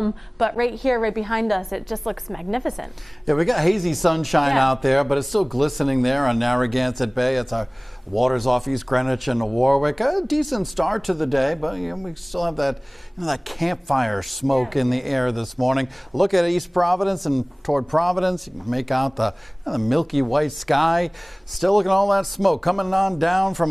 Um, but right here, right behind us, it just looks magnificent. Yeah, we got hazy sunshine Yeah. out there, but it's still glistening there on Narragansett Bay. It's our waters off East Greenwich and Warwick. A decent start to the day, but you know, we still have that, you know, that campfire smoke in the air this morning. Look at East Providence and toward Providence. You can make out the, you know, the milky white sky. Still looking at all that smoke coming on down from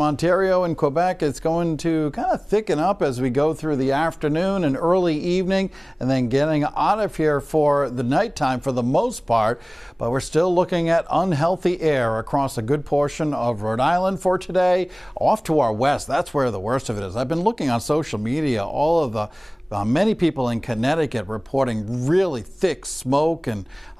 Ontario and Quebec. It's going to kind of thicken up as we go through the afternoon and early evening, and then getting out of here for the nighttime for the most part. But we're still looking at unhealthy air across a good portion of Rhode Island for today. Off to our west, that's where the worst of it is. I've been looking on social media, all of the uh, many people in Connecticut reporting really thick smoke and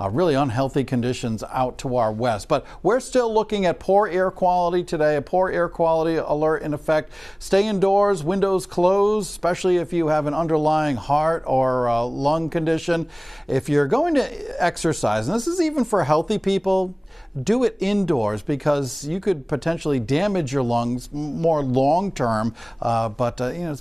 uh, really unhealthy conditions out to our west. But we're still looking at poor air quality today, a poor air quality alert in effect. Stay indoors, windows closed, especially if you have an underlying heart or uh, lung condition. If you're going to exercise, and this is even for healthy people, do it indoors because you could potentially damage your lungs more long term. Uh, but uh, you know it's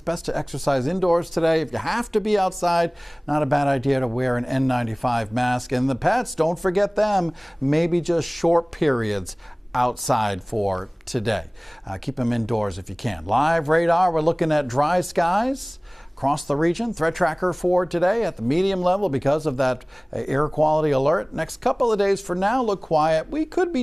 best to exercise indoors today. If you have to be outside, not a bad idea to wear an N95 mask. And the pets, don't forget them. Maybe just short periods outside for today. Uh, keep them indoors if you can. Live radar, we're looking at dry skies across the region. Threat tracker for today at the medium level because of that uh, air quality alert. Next couple of days for now look quiet. We could be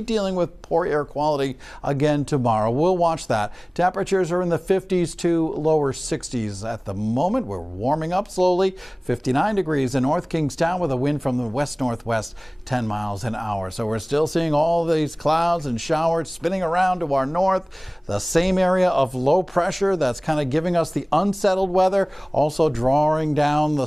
dealing with poor air quality again tomorrow. We'll watch that. Temperatures are in the 50s to lower 60s at the moment. We're warming up slowly. 59 degrees in North Kingstown with a wind from the west northwest 10 miles an hour. So we're still seeing all these clouds and showers spinning around to our north. The same area of low pressure that's kind of giving us the unsettled weather also drawing down the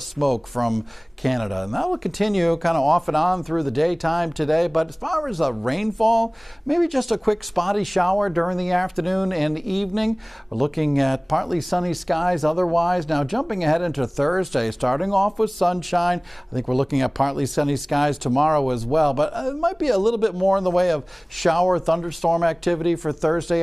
smoke from Canada. And that will continue kind of off and on through the daytime today. But as far as a rainfall, maybe just a quick spotty shower during the afternoon and evening. We're looking at partly sunny skies otherwise. Now jumping ahead into Thursday, starting off with sunshine. I think we're looking at partly sunny skies tomorrow as well. But uh, it might be a little bit more in the way of shower thunderstorm activity for Thursday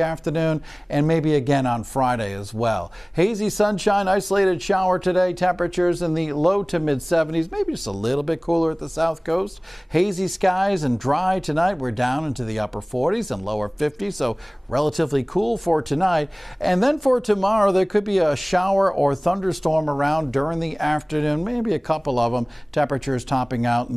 afternoon and maybe again on Friday as well. Hazy sunshine, isolated shower today. Temperatures in the low to mid 70s maybe just a little bit cooler at the south coast. Hazy skies and dry tonight. We're down into the upper 40s and lower 50s, so relatively cool for tonight. And then for tomorrow, there could be a shower or thunderstorm around during the afternoon, maybe a couple of them. Temperatures topping out in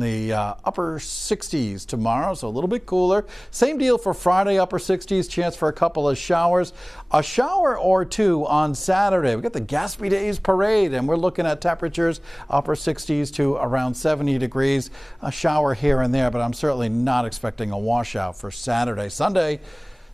the uh, upper 60s tomorrow, so a little bit cooler. Same deal for Friday, upper 60s, chance for a couple of showers. A shower or two on Saturday. We got the Gaspee Days Parade, and we're looking at temperatures upper 60s to around 70 degrees. A shower here and there, but I'm certainly not expecting a washout for Saturday. Sunday,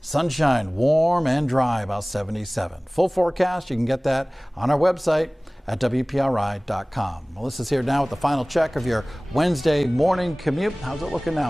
sunshine, warm and dry, about 77. Full forecast, you can get that on our website at WPRI.com. Melissa's here now with the final check of your Wednesday morning commute. How's it looking now?